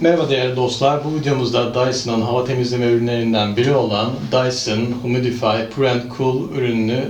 Merhaba değerli dostlar. Bu videomuzda Dyson'ın hava temizleme ürünlerinden biri olan Dyson Humidify Pure and Cool ürününü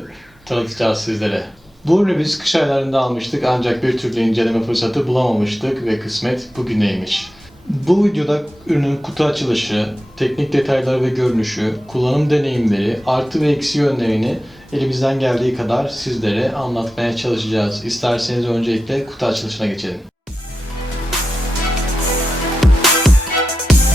tanıtacağız sizlere. Bu ürünü biz kış aylarında almıştık ancak bir türlü inceleme fırsatı bulamamıştık ve kısmet bugüneymiş. Bu videoda ürünün kutu açılışı, teknik detayları ve görünüşü, kullanım deneyimleri, artı ve eksi yönlerini elimizden geldiği kadar sizlere anlatmaya çalışacağız. İsterseniz öncelikle kutu açılışına geçelim.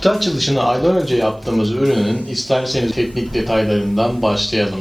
Kutu açılışını aylar önce yaptığımız ürünün isterseniz teknik detaylarından başlayalım.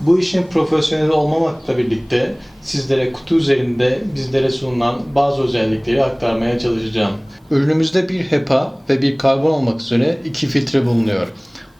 Bu işin profesyoneli olmamakla birlikte sizlere kutu üzerinde bizlere sunulan bazı özellikleri aktarmaya çalışacağım. Ürünümüzde bir HEPA ve bir karbon olmak üzere iki filtre bulunuyor.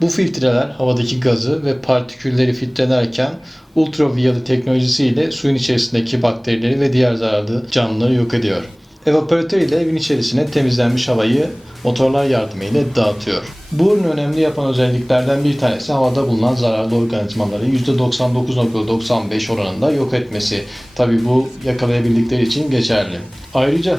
Bu filtreler havadaki gazı ve partikülleri filtrelerken ultraviyole teknolojisiyle suyun içerisindeki bakterileri ve diğer zararlı canlıları yok ediyor. Evaporatör ile evin içerisine temizlenmiş havayı motorlar yardımıyla dağıtıyor. Bu ürünü önemli yapan özelliklerden bir tanesi havada bulunan zararlı organizmaları %99.95 oranında yok etmesi. Tabi bu yakalayabildikleri için geçerli. Ayrıca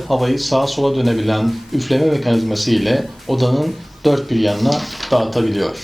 havayı sağa sola dönebilen üfleme mekanizması ile odanın dört bir yanına dağıtabiliyor.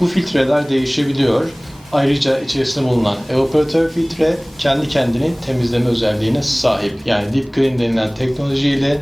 Bu filtreler değişebiliyor. Ayrıca içerisinde bulunan evaporatör filtre kendi kendini temizleme özelliğine sahip. Yani Deep Clean denilen teknolojiyle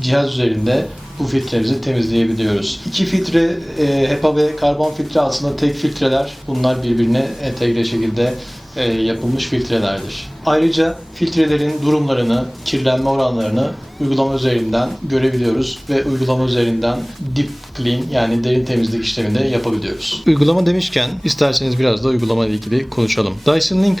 cihaz üzerinde bu filtremizi temizleyebiliyoruz. İki filtre e, HEPA ve karbon filtre aslında tek filtreler. Bunlar birbirine entegre şekilde e, yapılmış filtrelerdir. Ayrıca filtrelerin durumlarını, kirlenme oranlarını uygulama üzerinden görebiliyoruz ve uygulama üzerinden deep clean yani derin temizlik işleminde yapabiliyoruz. Uygulama demişken isterseniz biraz da uygulama ile ilgili konuşalım. Dyson Link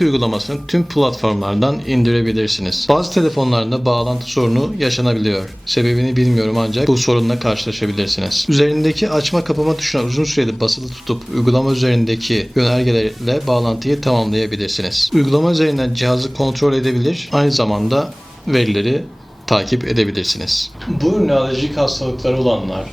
uygulamasını tüm platformlardan indirebilirsiniz. Bazı telefonlarda bağlantı sorunu yaşanabiliyor. Sebebini bilmiyorum ancak bu sorunla karşılaşabilirsiniz. Üzerindeki açma kapama tuşuna uzun süreli basılı tutup uygulama üzerindeki yönergelerle bağlantıyı tamamlayabilirsiniz. Uygulama üzerinden cihazı kontrol edebilir, aynı zamanda verileri takip edebilirsiniz. Bu alerjik hastalıkları olanlar,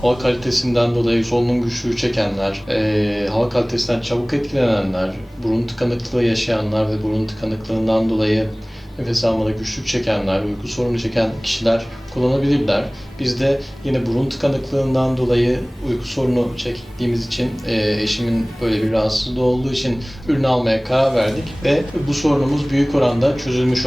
hava kalitesinden dolayı solunum güçlüğü çekenler, eee, hava kalitesinden çabuk etkilenenler, burun tıkanıklığı yaşayanlar ve burun tıkanıklığından dolayı nefes almada güçlük çekenler, uyku sorunu çeken kişiler kullanabilirler. Biz de yine burun tıkanıklığından dolayı uyku sorunu çektiğimiz için eee, eşimin böyle bir rahatsızlığı olduğu için ürünü almaya karar verdik ve bu sorunumuz büyük oranda çözülmüş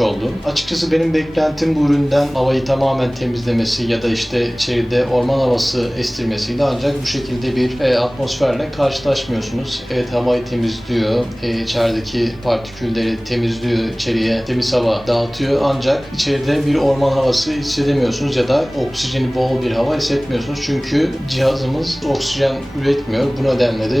oldu. Açıkçası benim beklentim bu üründen havayı tamamen temizlemesi ya da işte içeride orman havası estirmesiydi ancak bu şekilde bir e, atmosferle karşılaşmıyorsunuz. Evet havayı temizliyor, e, içerideki partikülleri temizliyor, içeriye temiz hava dağıtıyor ancak içeride bir orman havası hissedemiyorsunuz ya da oksijeni bol bir hava hissetmiyorsunuz. Çünkü cihazımız oksijen üretmiyor. Bu nedenle de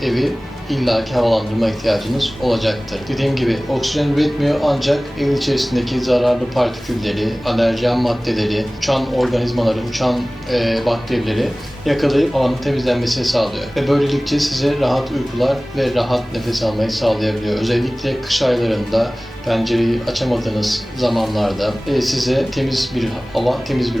evi illaki havalandırma ihtiyacınız olacaktır. Dediğim gibi oksijen üretmiyor ancak evin içerisindeki zararlı partikülleri, alerjen maddeleri, uçan organizmaları, uçan e, bakterileri yakalayıp havanın temizlenmesini sağlıyor. Ve böylelikle size rahat uykular ve rahat nefes almayı sağlayabiliyor. Özellikle kış aylarında pencereyi açamadığınız zamanlarda e, size temiz bir hava, temiz bir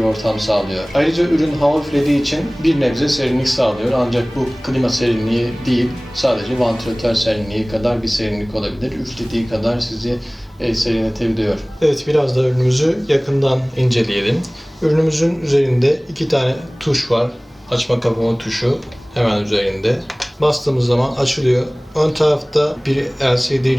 ortam sağlıyor. Ayrıca ürün hava üflediği için bir nebze serinlik sağlıyor. Ancak bu klima serinliği değil, sadece vantilatör serinliği kadar bir serinlik olabilir. Üflediği kadar sizi e, serinletebiliyor. Evet, biraz da ürünümüzü yakından inceleyelim. Ürünümüzün üzerinde iki tane tuş var. Açma kapama tuşu hemen üzerinde. Bastığımız zaman açılıyor Ön tarafta bir LCD,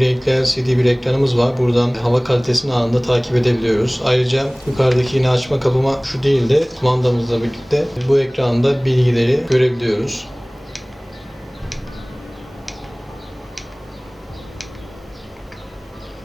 renkli LCD bir ekranımız var. Buradan hava kalitesini anında takip edebiliyoruz. Ayrıca yukarıdaki yine açma kapama şu değil de kumandamızla birlikte bu ekranda bilgileri görebiliyoruz.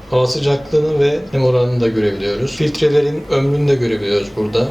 Hava sıcaklığını ve nem oranını da görebiliyoruz. Filtrelerin ömrünü de görebiliyoruz burada.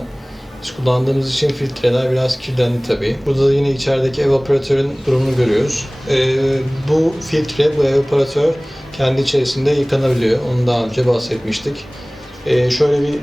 Kullandığımız için filtreler biraz kirlendi tabii. Burada da yine içerideki evaporatörün durumunu görüyoruz. Ee, bu filtre, bu evaporatör kendi içerisinde yıkanabiliyor. Onu daha önce bahsetmiştik. Ee, şöyle bir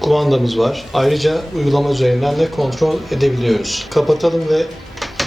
kumandamız var. Ayrıca uygulama üzerinden de kontrol edebiliyoruz. Kapatalım ve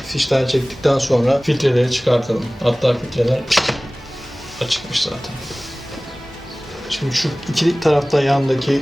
fişten çektikten sonra filtreleri çıkartalım. Hatta filtreler açıkmış zaten. Şimdi şu iki tarafta yandaki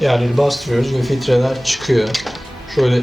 yerleri bastırıyoruz ve filtreler çıkıyor. Şöyle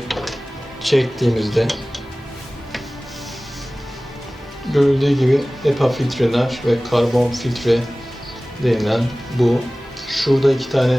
çektiğimizde görüldüğü gibi EPA filtreler ve karbon filtre denilen bu. Şurada iki tane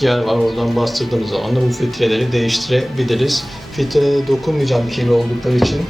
yer var. Oradan bastırdığımız zaman da bu filtreleri değiştirebiliriz. Filtrelere dokunmayacağım kirli oldukları için.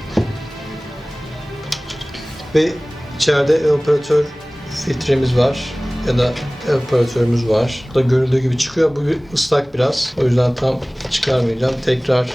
Ve içeride operatör filtremiz var ya da operatörümüz var. Bu da görüldüğü gibi çıkıyor. Bu ıslak biraz. O yüzden tam çıkarmayacağım. Tekrar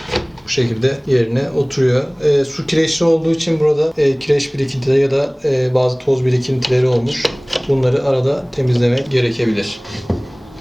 bu şekilde yerine oturuyor. E, su kireçli olduğu için burada e, kireç birikintileri ya da e, bazı toz birikintileri olmuş. Bunları arada temizlemek gerekebilir.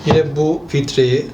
Yine bu filtreyi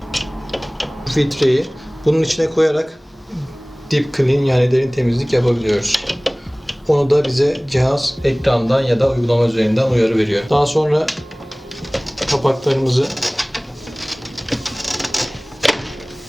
bu filtreyi bunun içine koyarak deep clean yani derin temizlik yapabiliyoruz. Onu da bize cihaz ekrandan ya da uygulama üzerinden uyarı veriyor. Daha sonra kapaklarımızı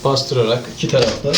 bastırarak iki tarafta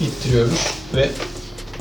ittiriyoruz ve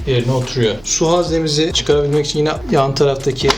yerine oturuyor. Su haznemizi çıkarabilmek için yine yan taraftaki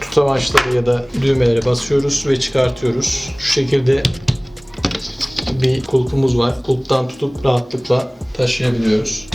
tutamaçları ya da düğmelere basıyoruz ve çıkartıyoruz. Şu şekilde bir kulpumuz var. Kulptan tutup rahatlıkla taşıyabiliyoruz.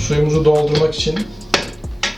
Suyumuzu doldurmak için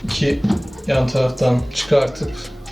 iki yan taraftan çıkartıp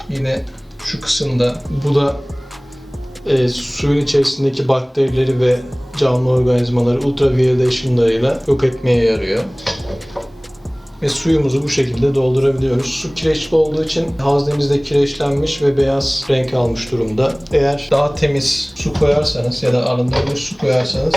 yine şu kısımda bu da e, suyun içerisindeki bakterileri ve canlı organizmaları ultraviyole ışınlarıyla yok etmeye yarıyor. Ve suyumuzu bu şekilde doldurabiliyoruz. Su kireçli olduğu için haznemizde kireçlenmiş ve beyaz renk almış durumda. Eğer daha temiz su koyarsanız ya da arındırılmış su koyarsanız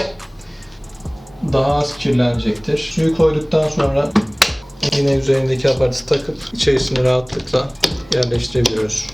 daha az kirlenecektir. Suyu koyduktan sonra yine üzerindeki aparatı takıp içerisine rahatlıkla yerleştirebiliyoruz.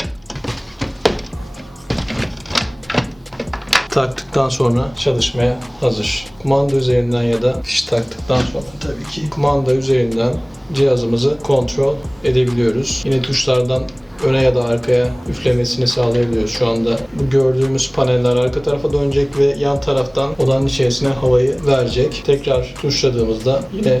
Taktıktan sonra çalışmaya hazır. Kumanda üzerinden ya da fiş taktıktan sonra tabii ki kumanda üzerinden cihazımızı kontrol edebiliyoruz. Yine tuşlardan öne ya da arkaya üflemesini sağlayabiliyoruz. Şu anda bu gördüğümüz paneller arka tarafa dönecek ve yan taraftan odanın içerisine havayı verecek. Tekrar tuşladığımızda yine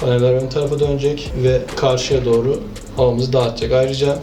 paneller ön tarafa dönecek ve karşıya doğru havamızı dağıtacak. Ayrıca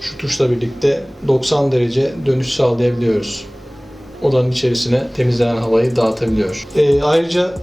şu tuşla birlikte 90 derece dönüş sağlayabiliyoruz odanın içerisine temizlenen havayı dağıtabiliyor. E, ayrıca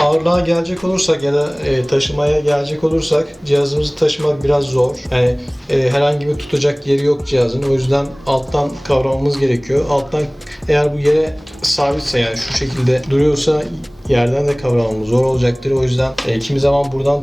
ağırlığa gelecek olursak ya da e, taşımaya gelecek olursak cihazımızı taşımak biraz zor. Yani e, herhangi bir tutacak yeri yok cihazın. O yüzden alttan kavramamız gerekiyor. Alttan eğer bu yere sabitse yani şu şekilde duruyorsa yerden de kavramamız zor olacaktır. O yüzden e, kimi zaman buradan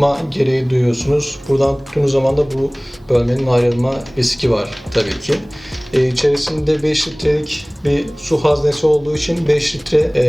tutma gereği duyuyorsunuz. Buradan tuttuğunuz zaman da bu bölmenin ayrılma riski var tabii ki. E, içerisinde 5 litrelik bir su haznesi olduğu için 5 litre e,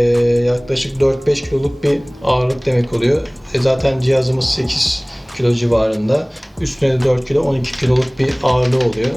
yaklaşık 4-5 kiloluk bir ağırlık demek oluyor. E, zaten cihazımız 8 kilo civarında. Üstüne de 4 kilo 12 kiloluk bir ağırlığı oluyor.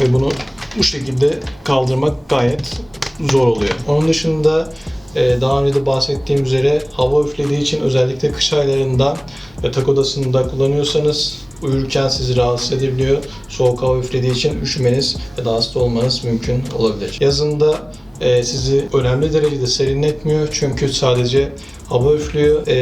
Ve bunu bu şekilde kaldırmak gayet zor oluyor. Onun dışında e, daha önce de bahsettiğim üzere hava üflediği için özellikle kış aylarında yatak odasında kullanıyorsanız uyurken sizi rahatsız edebiliyor. Soğuk hava üflediği için üşümeniz ya da hasta olmanız mümkün olabilir. Yazında e, sizi önemli derecede serinletmiyor çünkü sadece hava üflüyor. E,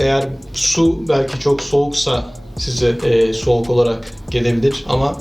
eğer su belki çok soğuksa size e, soğuk olarak gelebilir ama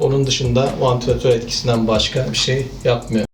onun dışında vantilatör etkisinden başka bir şey yapmıyor.